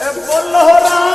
বলল রাম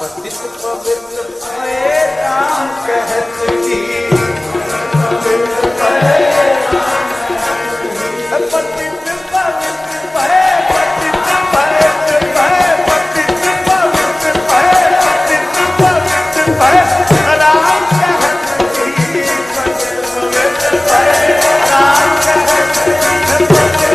पतित तो पवित्र तो राम कहती